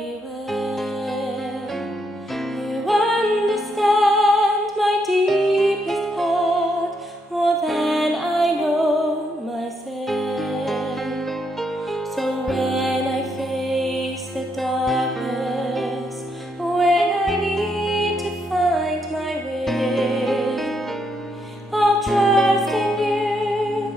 we will.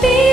be